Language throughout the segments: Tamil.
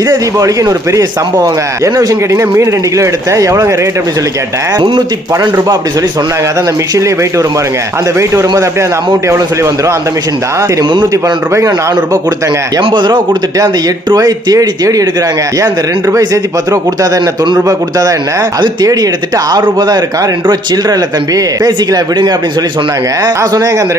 இதே தீபாவளிக்கு ஒரு பெரிய சம்பவங்க. என்ன விஷயம் கேட்டீங்கன்னா மீன் ரெண்டு கிலோ எடுத்தேன். எவ்வளவு ரேட் அப்படின்னு சொல்லி கேட்டேன். முன்னூத்தி பன்னெண்டு ரூபாய் அப்படி சொல்லி சொன்னாங்க. அதான் அந்த மிஷின்லயே வெயிட் வரும் பாருங்க. அந்த வெயிட் வரும்போது அப்படியே அந்த அமௌண்ட் எவ்வளவு சொல்லி வந்துரும். அந்த மிஷின் தான். சரி முன்னூத்தி பன்னெண்டு ரூபாய்க்கு நான் நானூறு ரூபாய் கொடுத்தேங்க. எண்பது ரூபா கொடுத்துட்டு அந்த எட்டு ரூபாய் தேடி தேடி எடுக்கிறாங்க. ஏன் அந்த ரெண்டு ரூபாய் சேர்த்து பத்து ரூபாய் கொடுத்தாதான் என்ன? தொண்ணூறு ரூபாய் கொடுத்தா என்ன? அது தேடி எடுத்துட்டு ஆறு ரூபாய் தான் இருக்கான். ரெண்டு ரூபாய் சில்லற இல்ல தம்பி. பேசிக்கலாம் விடுங்க அப்படின்னு சொல்லி சொன்னாங்க. நான் சொன்னாங்க அந்த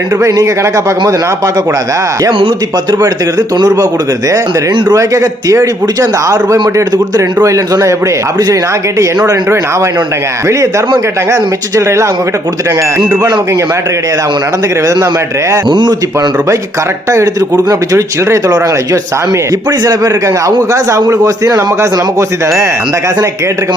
ரெண்டு ரூபாய் நீங்க கணக்கா பார்க்கும்போது நான் பார்க்க கூடாதா ஏன் முன்னூத்தி பத்து ரூபாய் எடுத்துக்கிறது தொண்ணூறு ரூபாய் கொடுக்குறது? அந்த ரெண்டு ரூபாய்க்காக தேடி பிடிச்சி அந்த ஆறு ரூபாய் மட்டும் எடுத்து கொடுத்து ரெண்டு ரூபாய் இல்லைன்னு சொன்னா எப்படி? அப்படி சொல்லி நான் கேட்டு என்னோட ரெண்டு ரூபாய் நான் வாங்கிட்டு வந்துட்டேங்க. வெளியே தர்மம் கேட்டாங்க அந்த மிச்ச சில்லறை எல்லாம் அவங்க கிட்ட கொடுத்துட்டாங்க. ரெண்டு ரூபாய் நமக்கு இங்க மேட்ரு கிடையாது. அவங்க நடந்துக்கிற விதம் தான் மேட்ரு முன்னூத்தி பன்னெண்டு ரூபாய்க்கு கரெக்டா எடுத்துட்டு கொடுக்கணும் அப்படி சொல்லி சில்லறை தொலைறாங்க ஐயோ சாமி. இப்படி சில பேர் இருக்காங்க. அவங்க காசு அவங்களுக்கு வசதினா நம்ம காசு நமக்கு வசதி தானே? அந்த காசு நான் கேட்டிருக்க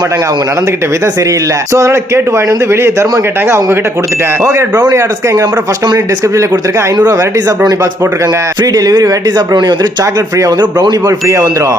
மாட்டாங்க. அவங்க நடந்துகிட்ட விதம் சரியில்லை. சோ அதனால கேட்டு வாங்கி வந்து வெளியே தர்மம் கேட்டாங்க அவங்க கிட்ட கொடுத்துட்டேன் ஓகே ப்ரௌனி ஆர்டர்ஸ்க்கு எங்க நம்பர் ஃபர்ஸ்ட் கம்பெனி டிஸ்கிரிப்ஷன்ல கொடுத்துருக்கேன். ஐநூறு வெரைட்டிஸ் ஆஃப் ப்ரௌனி பாக்ஸ் போட்டிருக்காங்க. Free delivery varieties of brownie வந்துரும். சாக்லேட் ஃப்ரீயா வந்துடும் ப்ரௌனி பால் ஃப்ரீயா வந்துரும்.